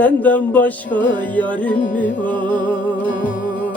Senden başka yarim mi var?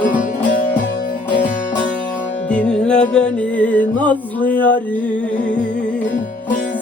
Dinle beni nazlı yarim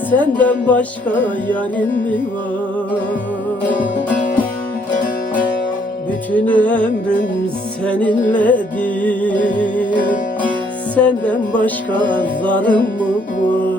Senden başka yarim mi var? Bütün ömrüm seninledir Senden başka zarım mı var?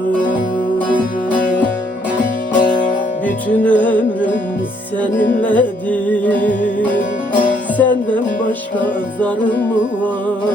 Seninledir Senden başka zarım mı var?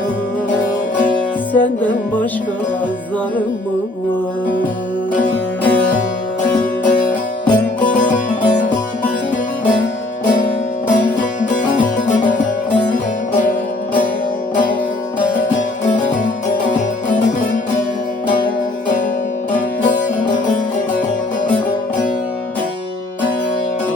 Senden başka zarım mı var?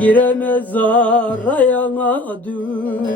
Giremez arayana dün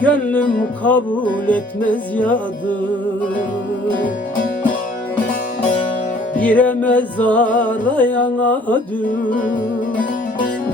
Gönlüm kabul etmez yadı Giremez arayana dün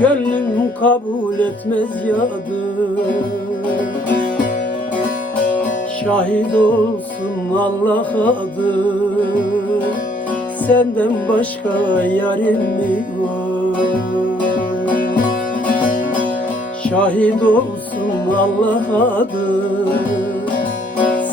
Gönlüm kabul etmez yadı Şahit olsun Allah adı Senden başka yarim mi var? Şahit olsun Allah adı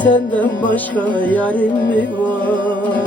Senden başka yarim mi var?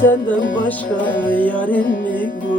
Senden başka yarim mi var?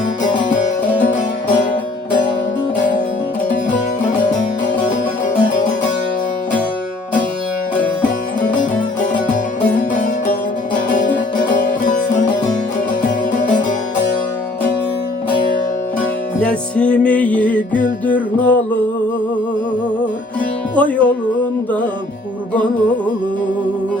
O yolunda kurban olur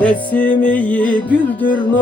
Nesimiyi güldür ne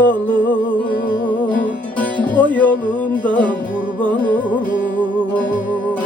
O yolunda kurban olur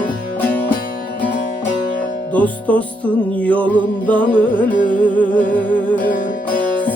Dost dostun yolundan ölür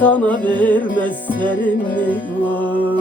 Sana vermez serinlik var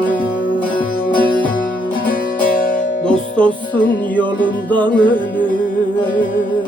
dostun yolundan ölür.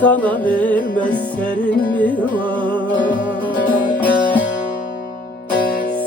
Sana vermez serinlik var?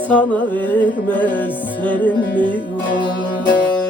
Sana vermez serinlik var